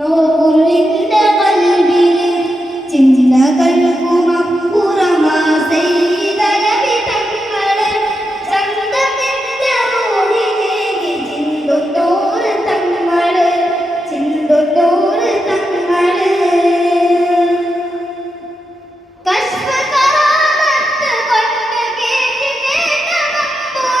നോക്കുറിന്റെ കൽവിൽ ചിന്തകൾ കുമാ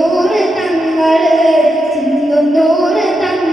നൂറ് തങ്ങൾ ചിന്തും നൂറ് തങ്ങൾ.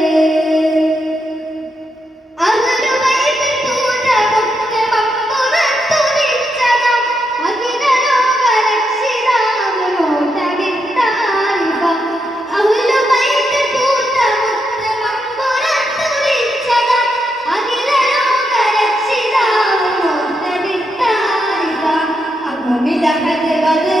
Mira, gente, vale.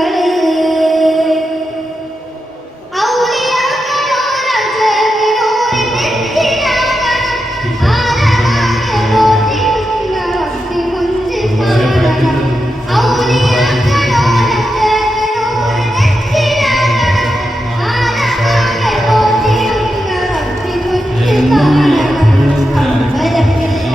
saber.